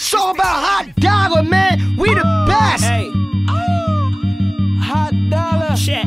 It's all about Hot Dolla, man. We the best. Hey. Ah. Hot Dolla. Check.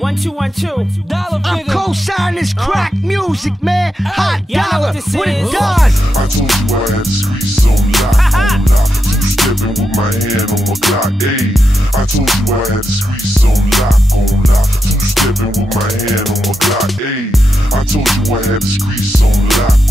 One, two, one, two. Dolla I'm figure. co-signing this uh. crack music, man. Hot y'all dollar. what this What it is. does. I told you I had the streets on lock, on lock. Two stepping with my hand on my Glock, ayy. I told you I had the streets on lock, on lock. Two stepping with my hand on my Glock, ayy. I told you I had the streets on lock, on lock.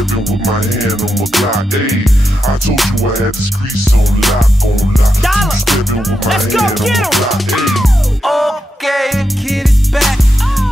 Two stepping with my hand on my Glock, ayy. I told you I had the streets on lock, on lock. Dolla. Stepping with my Let's go, hand on get my 'em. Glock, ayy. Okay, the kid is back.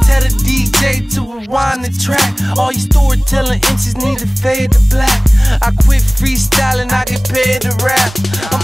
Tell the DJ to rewind the track. All you storytelling inches need to fade to black. I quit freestyling, I get paid to rap. I'm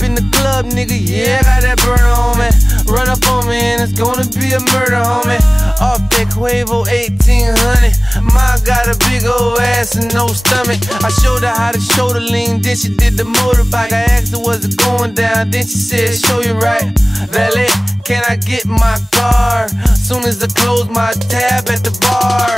up in the club, nigga, yeah, I got that burner on me. Run up on me and it's gonna be a murder, homie. Off that Cuervo 1800. Mine got a big old ass and no stomach. I showed her how to shoulder lean, then she did the motorbike. I asked her, was it going down? Then she said, show you right. Valet, can I get my car? Soon as I close my tab at the bar.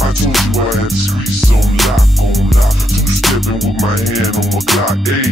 I told you I had the streets on lock, on lock. Two stepping with my hand on my Glock, ayy.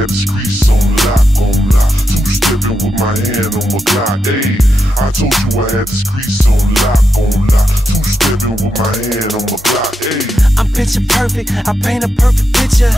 Had the streets on lock, on lock. Two stepping with my hand on my Glock, ayy. I told you I had the streets on lock, on lock. Two stepping with my hand on my Glock, ayy. I'm picture perfect, I paint a perfect picture.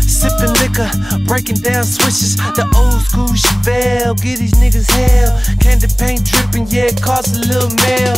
Sipping liquor, breaking down switches. The old school Chevelle, get these niggas hell. Candy paint dripping, yeah, it costs a little mail.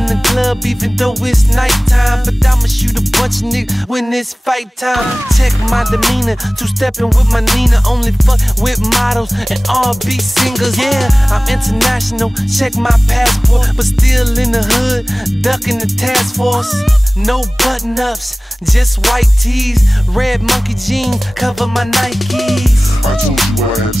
Club, even though it's nighttime. But I'ma shoot a bunch of niggas when it's fight time. Check my demeanor, two stepping with my Nina. Only fuck with models and R&B singers. Yeah, I'm international, check my passport. But still in the hood, ducking the task force. No button ups, just white tees. Red monkey jeans cover my Nikes. I told you I had the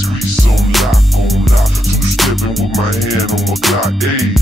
streets on lock, on lock. Two stepping with my hand on my Glock, ayy.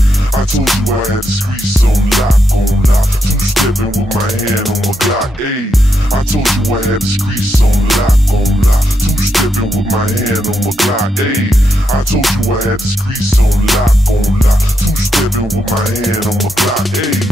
Told you I had the streets on lock, on lock. Two stepping with my hand on my Glock, ayy. I told you I had the streets on lock, on lock. Two stepping with my hand on my Glock, ayy. I told you I had the streets on lock, on lock. Two stepping with my hand on my Glock, ayy.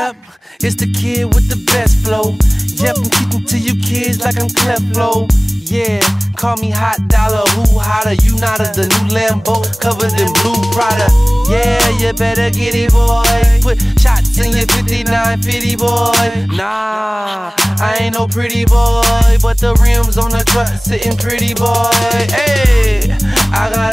Yup, it's the kid with the best flow. Yep, I'm keeping to you kids like I'm Cleflo. Yeah, call me Hot Dolla, who hotter? You not the new Lambo, covered in blue Prada. Yeah, you better get it, boy. Put shots in your 5950, boy. Nah, I ain't no pretty boy, but the rims on the truck sitting pretty, boy. Hey, I got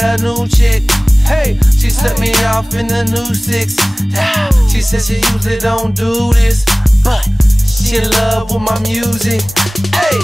a new chick. Hey, she set me off in the new six. She said she usually don't do this, but she in love with my music. Hey,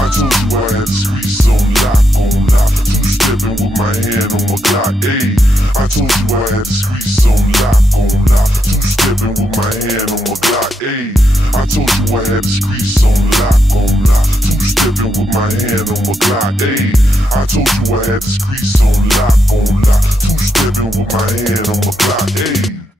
I told you I had the streets on lock, on lock. Two stepping with my hand on my Glock, ayy. I told you I had the streets on lock, on lock. Two stepping with my hand on my Glock, ayy. I told you I had the streets on lock, on lock. Two stepping with my hand on my Glock, ayy. I told you I had the streets on lock, on lock. Two stepping with my hand on my Glock, ayy.